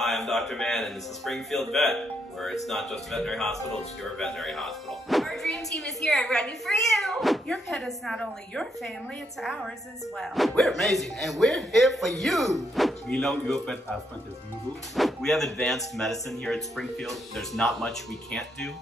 Hi, I'm Dr. Mann, and this is Springfield Vet, where it's not just a veterinary hospital, it's your veterinary hospital. Our dream team is here and ready for you. Your pet is not only your family, it's ours as well. We're amazing, and we're here for you. We love your pet as much as you do. We have advanced medicine here at Springfield. There's not much we can't do,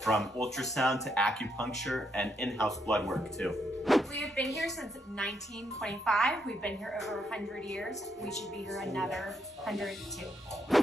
from ultrasound to acupuncture and in-house blood work too. We have been here since 1925. We've been here over 100 years. We should be here another 102.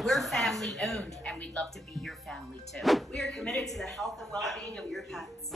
We're family owned and we'd love to be your family too. We are committed to the health and well-being of your pets.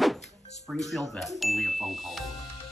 Springfield Vet, only a phone call away.